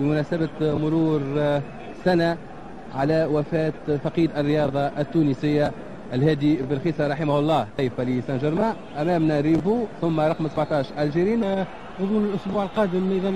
بمناسبة مرور سنة على وفاة فقيد الرياضة التونسية الهادي بالخيسة رحمه الله كيف سان جيرمان أمامنا ريفو ثم رقم 17 الجيرين. غضون الأسبوع القادم إذا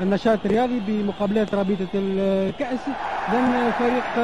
النشاط الرياضي بمقابلات رابطة الكأس. لأن فريق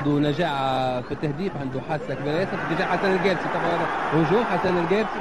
عنده نجاعة في التهديف عنده حاسة كبيرة ياسر اتجاه حسن الجابسي طبعا. هجوم حسن الجابسي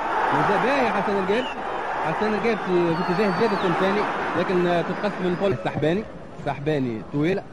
باهي حسن الجابسي حسن الجابسي في اتجاه زيادة الثاني لكن تتقسم من فوق السحباني السحباني طويلة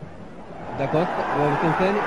داكوست ثاني.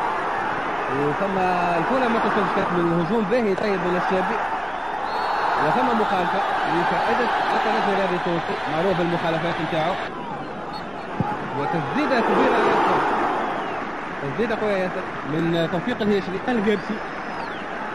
وثم الكرة ما توصلش كانت من الهجوم باهي طيب من الشابي وثم مخالفة لفائدة الترجي الرياضي التونسي معروف بالمخالفات نتاعو وتسديدة كبيرة ياسر تسديدة قوية ياسر من توفيق الهيشري. الجبسي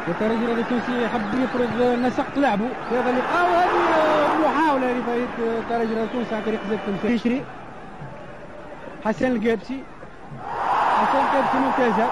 والترجي الرياضي التونسي يحب يفرض نسق لعبه. في هذا اللقاء وهذه لفائدة الترجي الرياضي التونسي عن طريق زيادة الهيشري حسن الجبسي حسن الجبسي ممتازة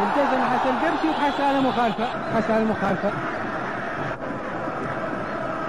ممتازة من حسن الجبسي وتحس على مخالفة. تحس على مخالفة.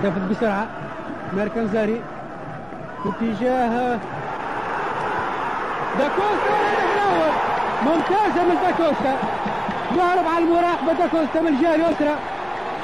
دفت بسرعة. ماركنزاري في اتجاه داكوستا ممتازة من داكوستا. يهرب على المراقبة داكوستا من الجهة اليسرى.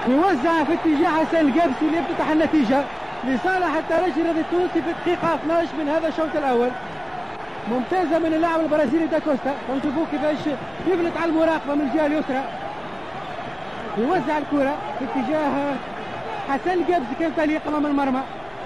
يوزع في اتجاه حسن الجبسي اللي يفتح النتيجة لصالح الترجي الرياضي التونسي في الدقيقة 12 من هذا الشوط الأول. ممتازة من اللاعب البرازيلي داكوستا ونشوفوه كيفاش يفلت على المراقبة من الجهة اليسرى. يوزع الكرة في اتجاه حسن جابس كان طليق امام المرمى.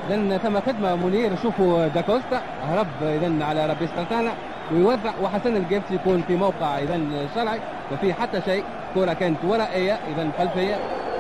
اذا ثم خدمة منير شوفوا داكوستا هرب اذا على رابيساندراتانا ويوزع وحسن الجابس يكون في موقع اذا شرعي. ما حتى شيء كرة كانت ورائية اذا خلفية.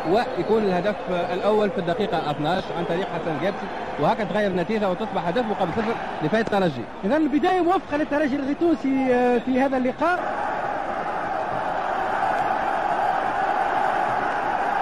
ويكون الهدف الأول في الدقيقة 12 عن طريق حسن الجابسي وهكذا تغير النتيجة وتصبح هدف مقابل صفر لفائدة الترجي إذا البداية موفقة للترجي التونسي آه، في هذا اللقاء.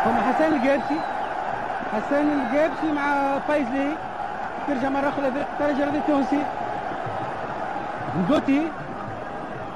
هم حسن الجابسي حسان الجابسي مع فايزلي ترجع مرة أخرى للترجي التونسي نجوتي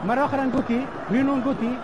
مرة أخرى نجوتي برونو نجوتي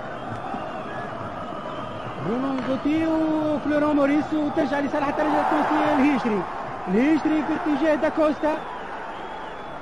برونو نجوتي وفلورون موريس وترجع لصالح الترجي التونسي الهيشري الهيشري في اتجاه داكوستا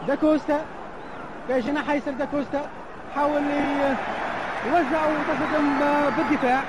داكوستا كجناح ايسر داكوستا حاول يوزع وتصدم بالدفاع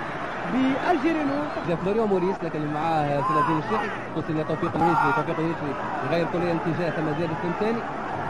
بالجيرينو فلوريو موريس لكن معاه فلادين الشيخي توصل توفيق الهيجري توفيق الهيجري يغير كل الاتجاه ثم زياد التمثاني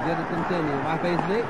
زياد التمثاني مع فايز لي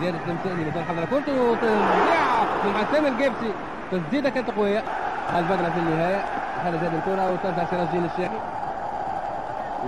زياد التمثاني مثل حضر كنت وتضيع من حسام الجبسي تسديدة كانت قوية. البدرة في النهاية. هذا زاد الكرة وترجع سراج الدين الشيخي.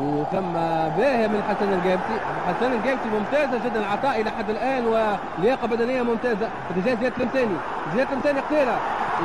وثم باهي من حسن الجابسي حسن الجابسي ممتازة جدا. عطاء إلى حد الآن ولياقة بدنية ممتازة. اتجاه زياد التمثاني زياد التمثاني قصيرة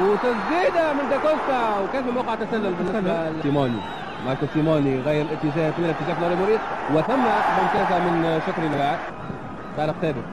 وتسديده من داكوستا. وكان في موقع تسلل بالنسبة لسيموني ماركو سيموني. غير الاتجاه من اتجاه فلوري موريس وثم ممتازة من شكري اللاعب طارق ثابت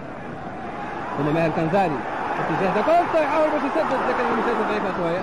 ثم ماهر كنزاري اتجاه داكوستا يحاول باش يسدد لكن المسدد ضعيفة شوية.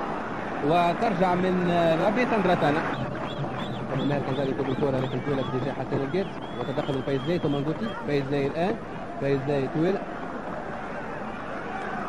وترجع من ربي ثم ماهر كنزاري يكون الكره لكن طويله في اتجاه حسن الجيت. وتدخل الفايز زي ثم نجوتي فايز زي الآن فايز زي طويله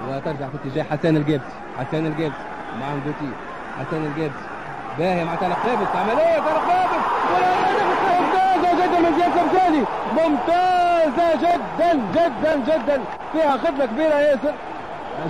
وترجع في اتجاه حسان الجبس حسان الجبس مع نجوتي حسان الجبس باهي مع طارق ثابت. عمليه طارق ثابت؟ ممتازة جدا من زياد سمساني. ممتازة جدا جدا جدا. فيها خدمة كبيرة ياسر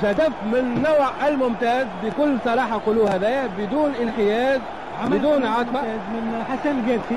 هدف من نوع الممتاز بكل صراحة قولوا هذايا بدون انحياز بدون عاطفة. من حسن الجبسي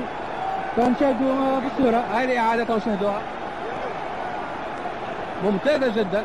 فنشاهدوا بالصورة هذه إعادة نشاهدوها ممتازة جدا.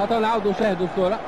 أعطوا نعاودوا نشاهدوا الصورة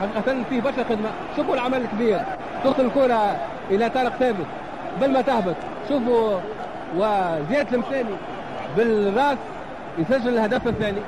حقيقة فيه برشا خدمة. شوفوا العمل الكبير. توصل الكرة إلى طارق ثابت. بل ما تهبط. شوفوا وزياد المساني بالراس يسجل الهدف الثاني.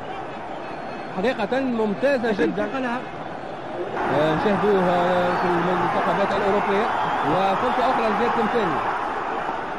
حقيقة ممتازة جدا. نشاهدوها في المنتخبات الأوروبية. وفرصة أخرى لزياد المساني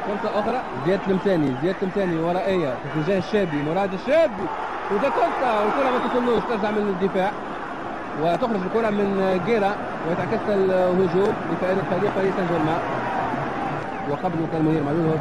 فرصة أخرى زياد المساني زياد المساني ورائية في اتجاه الشابي. مراد الشابي. وإذا كنت والكرة ما تصلوش ترجع من الدفاع. وتخرج الكرة من جيرا. ويتعكس الهجوم لفائدة فريق باريس سان جيرمان وقبل كان منير معلول هو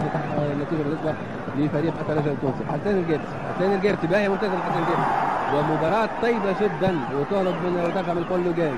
النتيجة بالنسبة لفريق الترجي التونسي. حسين الجيرتي. حسين الجيرتي. باهي ممتازة حسين الجيرتي. ومباراة طيبة جدا وتهرب من وترجع من كل جاي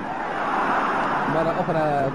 مرة أخرى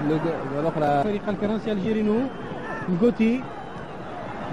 مرة أخرى. فريق الفرنسي الجيرينو نجوتي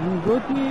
نجوتي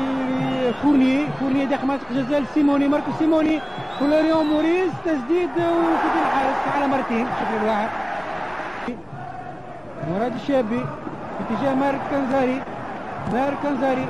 فورني. فورني داخل منطقة جزاء سيموني. ماركو سيموني. فلوريون موريس تسديد وكتب الحارس على مرتين شكل الواحد مراد الشابي. اتجاه مارك كنزاري. مارك كنزاري.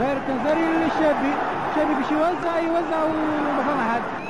مارك كنزاري للشابي. الشابي باش يوزع يوزع وما فما حد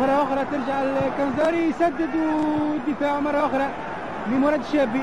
مرة أخرى ترجع الكنزاري يسدد والدفاع مرة أخرى لمراد الشابي.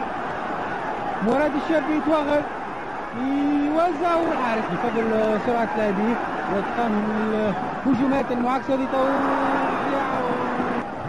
مراد الشابي يتوغل يوزع والحارس بفضل سرعة لاعبيه واتقان الهجومات المعاكسة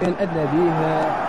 كان أدنى به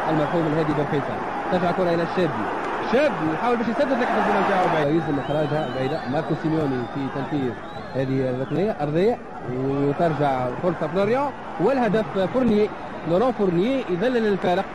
المرحوم الهادي بن فيصل ترجع كره إلى الشابي. شابي يحاول باش يسدد لكن حظ جاء بعيد يلزم اخراجها بعيدة. ماركو سيميوني في تنفيذ. هذه الركنيه أرضية وترجع فرصة فلوريان والهدف فورني لوران فورني يذلل الفارق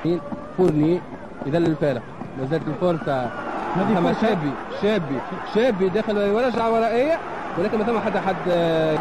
فورني يذلل الفارق ما زالت الفرصة. ثم شابي شابي شابي داخل ورجع ورائية ولكن ما ثم حتى حد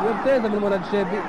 ممتازه من مراد الشابي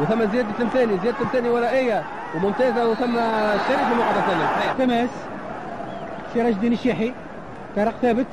وثم زياد التمثاني زياد التمثاني ورائية وممتازه وثم شريف من المقعد الثاني تماس. سراج الدين الشيحي. طارق ثابت.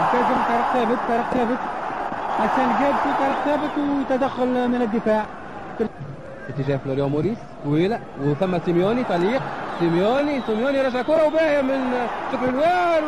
التزم طارق ثابت طارق ثابت. حسن جابسي طارق ثابت وتدخل من الدفاع. اتجاه فلوريو موريس طويله وثم سيميوني تعليق. سيميوني سيميوني رجع كرة وباهية من شكر الوار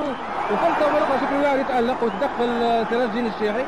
وفرصه ومرقه شكر الوار يتألق وتدخل سراج الدين الشيحي.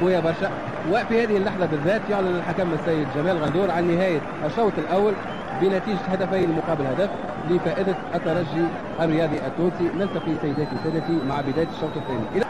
قوية برشا. وفي هذه اللحظة بالذات يعلن الحكم السيد جمال غندور عن نهاية الشوط الأول بنتيجة هدفين مقابل هدف لفائدة الترجي الرياضي التونسي. نلتقي سيداتي سادتي مع بداية الشوط الثاني.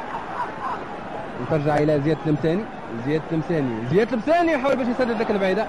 إلى نرجع إلى زياد المساني زياد المساني زياد المساني يحاول باش يسدد لكن بعيدة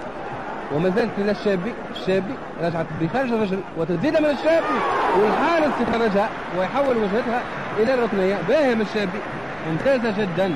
وما زالت إلى الشابي. الشابي رجعت بخارج الرجل وتسديدة من الشابي. والحارس يخرجها ويحول وجهتها إلى الركنية. باهي من الشابي. ممتازة جدا.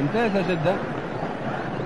ممتازة جدا.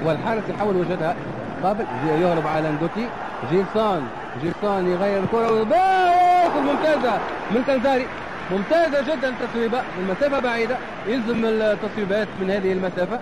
والحارس يحول وجهها قابل. يهرب على نجوتي جيلسون جيلسون يغير الكرة. وياخذ ممتازة. من كنزاري ممتازة جدا التصويبة المسافة بعيدة. يلزم التصويبات من هذه المسافة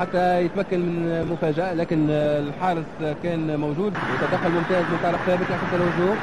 حتى يتمكن من مفاجأة لكن الحارس كان موجود. وتدخل ممتاز من طارق ثابت يحصل الهجوم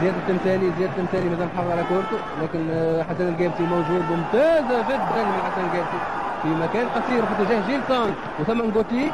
زياد التمثالي زياد التمثالي مازال محافظ على كورته. لكن حسن الجابسي موجود. ممتازة جدا من حسن الجابسي في مكان قصير في اتجاه جيلسون وثم نجوتي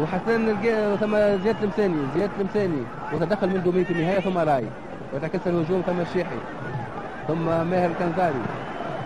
وحسن الجي... ثم زياد المساني زياد المساني وتدخل من دومين في النهاية ثم راي. ويتعكس الهجوم ثم الشيحي ثم ماهر كنزاري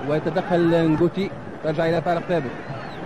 ويتدخل نجوتي ترجع إلى طارق ثابت.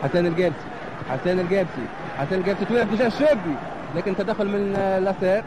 حسن الجابسي حسن الجابسي حسن الجابسي تولى اتجاه الشابي لكن تدخل من لاسير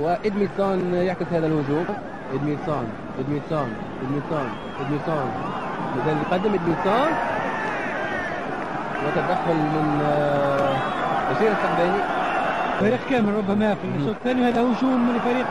وإدميسون يعكس هذا الهجوم. إدميسون إدميسون إدميسون إدميسون. مازال يقدم إدميسون وتدخل من بشير السحباني فريق كامل ربما في الشوط الثاني. هذا هجوم من فريق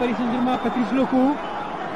باريس سان جيرمان باتريس لوكو.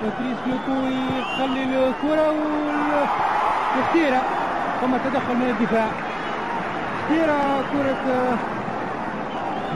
باتريس لوكو يخلي الكرة والاختيرة ثم تدخل من الدفاع. اختيرة كرة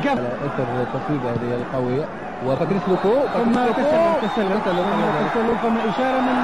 جاب إثر التصويبة هذه القوية. وباتريس لوكو ثم تسلل تسلل. تسلل ثم إشارة من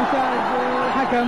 مساعد الحكم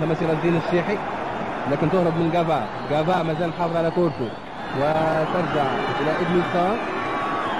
ثم سير الدين الشيحي. لكن تهرب من جافا جافا ما زال محافظ على كورته وترجع إلى ادميسون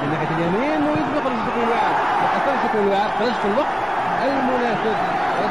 من ناحية اليمين ويسبق الوعد وحصل شكل الوعد خرج في الوقت المناسب.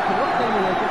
في الوقت المناسب.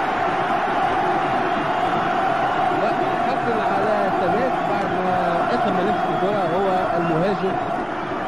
وحصل على ثبات بعد ما اخر ما لمس الكرة هو المهاجم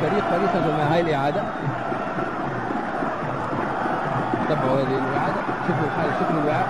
فريق باريس سان جيرمان هاي الإعادة. تبعوا هذه الإعادة. شوفوا الحال شكل الوعاء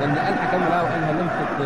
لأن الحكم راوا انها لمست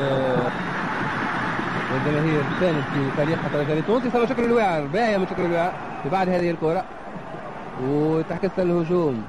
والجماهير كانت في فريق الترجي التونسي. صار شكل الوعاء باهيه من شكل الوعاء في بعد هذه الكرة. وتحكس الهجوم.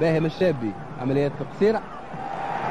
باهي من الشابي عمليات قصيرة.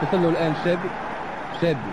تصل الآن الشابي شابي.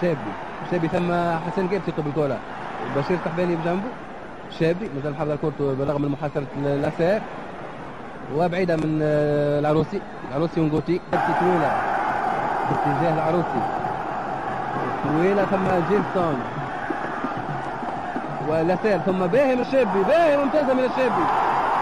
شابي. شابي ثم حسن جابسي قبل الكرة؟ بشير السحباني بجنبه. شابي. مازال حافظ الكرة بالرغم من محاصرة الأسير وبعيدة من العروسي. العروسي ونجوتي طويلة باتجاه العروسي. طويلة ثم جيلسون ولاسير ثم باهي الشابي باهي ممتازة من الشابي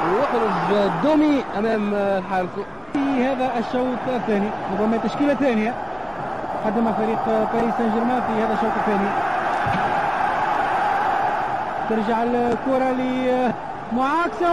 ويخرج دومي أمام الحارس. في هذا الشوط الثاني ربما تشكيلة ثانية. قدم فريق باريس سان جيرمان في هذا الشوط الثاني. ترجع الكرة لمعاكسة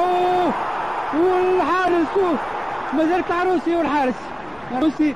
والحارس ما زالت العروسي والحارس. العروسي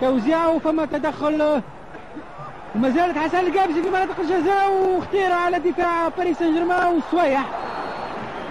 توزيعه فما تدخل. وما زالت حسن القابسي في مناطق الجزاء واختيار على دفاع باريس سان جيرمان والصويح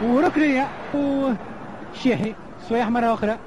وركنية. وشيحي. صويح مرة أخرى.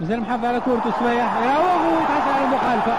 مازال محافظ على كورته صويح. يراوغ وتحصل على المخالفه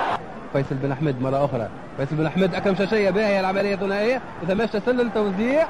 فيصل بن أحمد مرة أخرى. فيصل بن أحمد أكرم شاشية باهيه العملية ثنائيه إذا ماش تسلل توزيع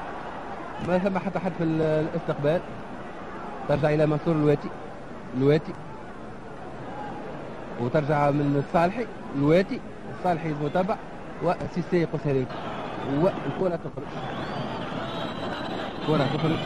ما ثم حتى حد في الاستقبال. ترجع إلى منصور الواتي الواتي وترجع من الصالحي الواتي الصالحي المتابع وسيسي قصيري والكرة تخرج. الكرة تخرج.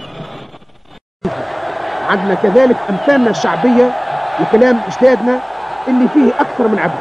عندنا كذلك أمثالنا الشعبية وكلام اجدادنا اللي فيه أكثر من عبد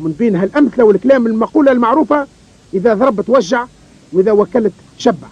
ومن بين هالأمثلة والكلام المقولة المعروفة إذا ضربت وجع وإذا وكلت شبع.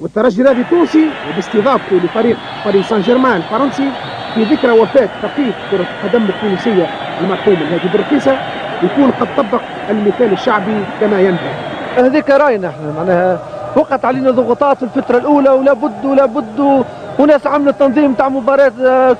والترجي الرياضي التونسي وباستضافته لفريق باريس سان جيرمان الفرنسي في ذكرى وفاة فقيه كرة القدم التونسية المرحوم الهادي بركيسة يكون قد طبق المثال الشعبي كما ينبغي. هذيك رأينا إحنا معناها وقعت علينا ضغوطات في الفترة الأولى ولا بد ولا بد وناس عملت تنظيم تاع مباراة آه،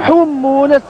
حوم وناس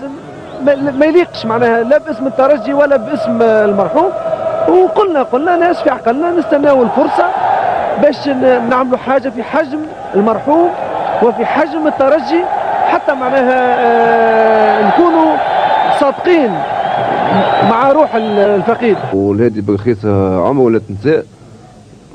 ما يليقش معناها لا باسم الترجي ولا باسم المرحوم وقلنا قلنا ناس في عقلنا نستناو الفرصة باش نعملوا حاجة في حجم المرحوم وفي حجم الترجي حتى معناها آه، نكونوا صادقين مع روح الفقيد والهادي برخيصة عمره ولا تنسى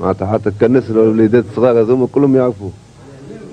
معناتها حتى الناس الوليدات الصغار هذوما كلهم يعرفوه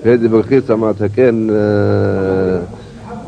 هادي برخيصة معناتها كان آه،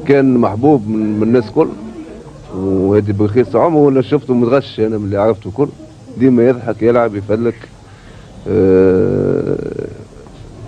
كان محبوب من الناس الكل وهادي برخيصة عمره ولا شفته متغش أنا من اللي عرفته كل. ديما يضحك يلعب يفلك. آه،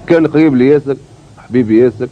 كان قريب لي ياسر حبيبي ياسر.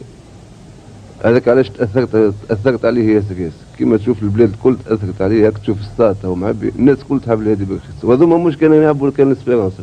هذاك علاش تاثرت اثرت عليه ياسر ياسر. كيما تشوف البلاد الكل تأثرت عليه هاك تشوف الستات هو معبي الناس الكل تحب الهادي برخيص وهذوما مش كانوا يحبوا كان الـ Espérance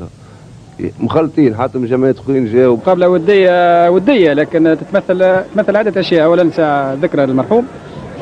مخلطين حتى من جماعات أخرين جاوا مقابله وديه ودية لكن تتمثل تمثل عده أشياء. اولا ذكرى للمرحوم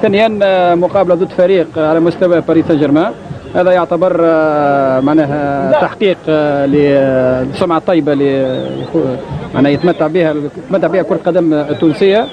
ثانيا مقابلة ضد فريق على مستوى باريس سان جيرمان هذا يعتبر معناها تحقيق للسمعه الطيبه معناها يتمتع بها يتمتع بها كرة القدم التونسيه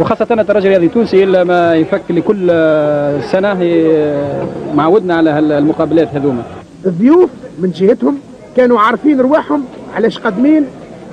وخاصة الترجي الرياضي التونسي إلا ما يفك لكل سنة معودنا على المقابلات هذوما. الضيوف من جهتهم كانوا عارفين رواحهم علاش قادمين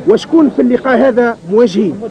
وشكون في اللقاء هذا مواجهين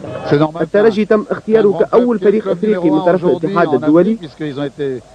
الترجي تم اختياره كأول فريق أفريقي من طرف الاتحاد الدولي.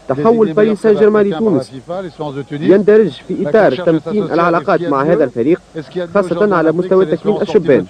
تحول باريس سان جيرمان لتونس. يندرج في إطار تمكين العلاقات مع هذا الفريق خاصة على مستوى تكوين الشبان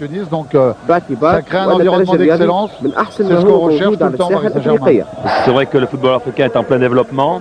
باعتبار أن الترجي الرياضي من أحسن ما هو موجود على الساحة الأفريقية. C'est vrai que le football africain est en plein développement.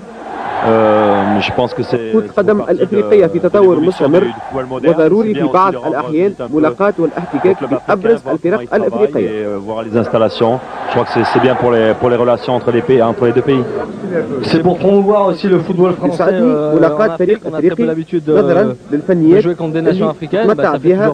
كرة القدم الافريقيه في تطور مستمر وضروري في بعض الاحيان ملاقاة والاحتكاك بابرز الفرق الافريقيه. Je crois que c'est bien pour les, pour les relations entre les, pays, entre les deux pays. C'est pour promouvoir aussi le football français. Euh, ملاقاة فريق افريقي نظرا للفنيات اللي تمتع بها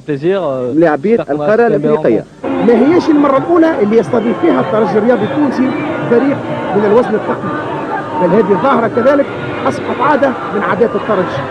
لاعبية القارة الافريقية. ما هيش المرة الأولى اللي يستضيف فيها الترجي الرياضي التونسي فريق من الوزن الثقيل. بل هذه الظاهرة كذلك أصبحت عادة من عادات الترجي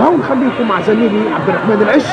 هاو نخليكم مع زميلي عبد الرحمن العش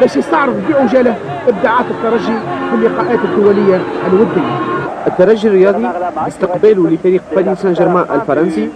باش يستعرض بعجالة إبداعات الترجي في اللقاءات الدولية الودية. الترجي الرياضي استقباله لفريق باريس سان جيرمان الفرنسي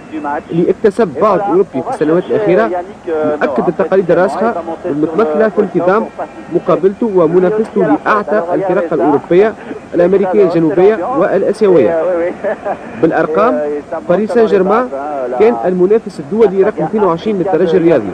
اللي اكتسب بعض أوروبي في السنوات الأخيرة. مؤكد التقاليد الراسخة والمتمثله في التزام مقابلته ومنافسته لاعتى الفرق الأوروبية الأمريكية الجنوبية والآسيوية. بالأرقام باريس سان جيرمان كان المنافس الدولي رقم 22 للترجي الرياضي.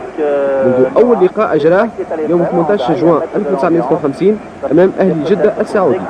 منذ أول لقاء أجراه يوم 18 جوان 1956 أمام أهلي جدة السعودي.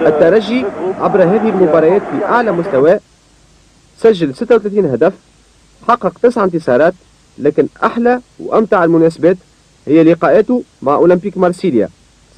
الترجي عبر هذه المباريات في أعلى مستوى سجل 36 هدف حقق 9 انتصارات لكن أحلى وأمتع المناسبات هي لقاءاته مع أولمبيك مارسيليا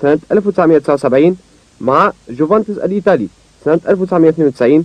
سنة 1979 مع جوفانتوس الإيطالي سنة 1992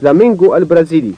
فلامينغو البرازيلي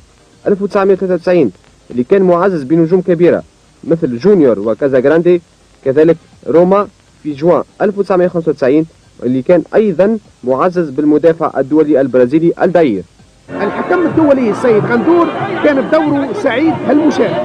1993 اللي كان معزز بنجوم كبيرة مثل جونيور وكازاغراندي كذلك روما في جوان 1995 اللي كان أيضا معزز بالمدافع الدولي البرازيلي البعير. الحكم الدولي السيد غندور كان بدوره سعيد هالمشارك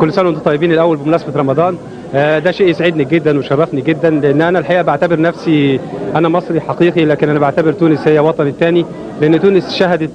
كل سنة وأنتم طيبين الأول بمناسبة رمضان. ده شيء يسعدني جدا وشرفني جدا لأن أنا الحقيقة بعتبر نفسي أنا مصري حقيقي لكن أنا بعتبر تونس هي وطني الثاني لأن تونس شهدت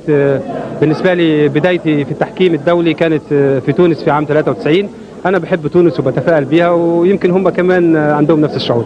بالنسبة لي بدايتي في التحكيم الدولي كانت في تونس في عام 93 أنا بحب تونس وبتفائل بها ويمكن هم كمان عندهم نفس الشعور.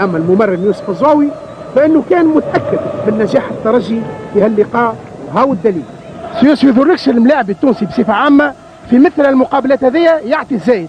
أما الممرن يوسف الزواوي فانه كان متأكد من نجاح الترجي في هاللقاء. وهاو الدليل. سيوس يضركش الملاعب التونسي بصفه عامه في مثل المقابلات هذه يعطي الزايد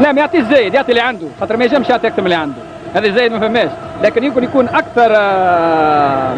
لا ما يعطي الزايد يعطي اللي عنده. خاطر ما ينجمش يعطي أكثر من اللي عنده. هذا الزايد ما فماش. لكن يمكن يكون أكثر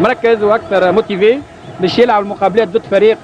مركز وأكثر motivé باش يلعب المقابلات ضد فريق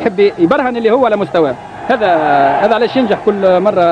يحب يبرهن اللي هو على مستواه. هذا هذا علاش ينجح كل مرة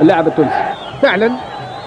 اللاعب التونسي. فعلا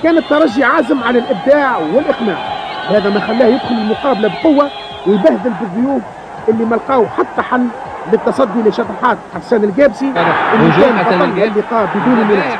كان الترجي عازم على الإبداع والإقناع. هذا ما خلاه يدخل المقابلة بقوة ويبهدل بالضيوف اللي ما لقاو حتى حل للتصدي لشطحات حسان الجابسي اللي كان بطل اللقاء بدون منافسه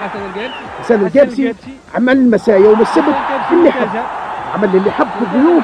حسان الجابسي عمل المساء يوم السبت اللي حب عمل اللي حب الضيوف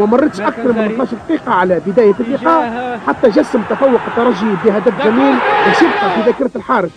ما مرتش أكثر من 12 دقيقة على بداية اللقاء. حتى جسم تفوق الترجي بهدف جميل. وشبقة في ذاكرة الحارس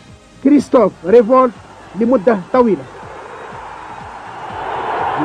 كريستوف ريفول لمدة طويلة.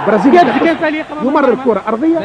البرازيل يمرر الكرة أرضية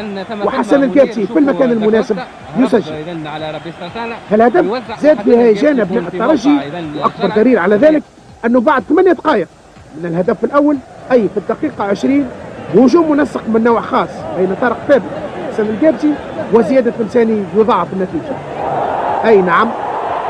وحسن الكابسي في المكان المناسب يسجل الهدف زاد في هيجان ابناء الترجي وأكبر دليل على ذلك أنه بعد 8 دقائق من الهدف الأول أي في الدقيقة 20 هجوم منسق من نوع خاص بين طارق ثابت حسن الكابسي وزيادة فلساني يضاعف النتيجة. أي نعم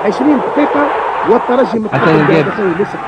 20 دقيقة والترجي متقدم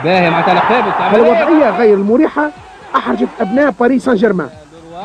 باهي مع طارق ثابت الوضعية غير المريحة. أحرجت أبناء باريس سان جيرمان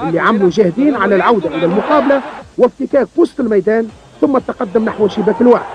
اللي عملوا جاهدين على العودة إلى المقابلة وافتكاك وسط الميدان ثم التقدم نحو شباك الواحد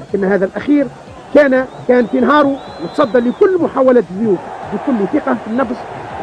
لكن هذا الأخير كان كان في نهاره وتصدى لكل محاولات الضيوف بكل ثقة في النفس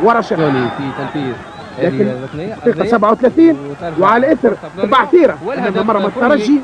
ورشاقه في تنفيذ. لكن دقيقة 37 وعلى إثر بعثيره امام مرمى الترجي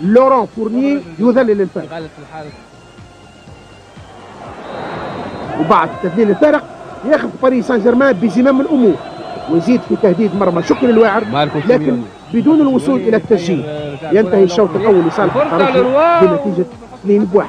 لوران فورني يذلل الفرق وبعد تذليل الفارق ياخذ باريس سان جيرمان بزمام الأمور ويزيد في تهديد مرمى. شكر الواعر لكن بدون الوصول إلى التسجيل ينتهي الشوط الأول لصالح الترجي بنتيجة 2 بواحد.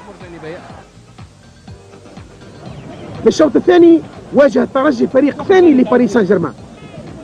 في الشوط الثاني واجه الترجي فريق ثاني لباريس سان جيرمان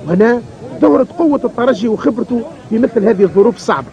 وهنا ظهرت قوة الترجي وخبرته في مثل هذه الظروف الصعبة.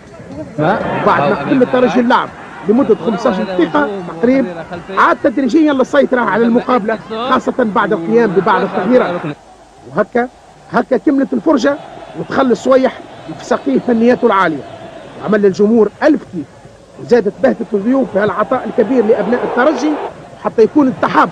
بعد ما قتل الترجي اللعب لمدة 15 دقيقة تقريبا عاد تدريجيا للسيطرة على المقابلة خاصة بعد القيام ببعض التغييرات وهكا هكا كملت الفرجة وتخلي الصويح في فنياته العالية عمل للجمهور ألف كيف وزادت بهجة الضيوف في العطاء الكبير لأبناء الترجي حتى يكون التحابب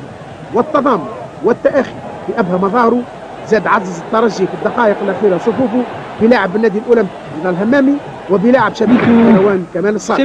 والتضامن والتآخي في أبهى مظاهره زاد عزز الترجي في الدقائق الأخيرة صفوفه بلاعب النادي الأولمبي من الهمامي وبلاعب شبيب الكروان كمال الصالح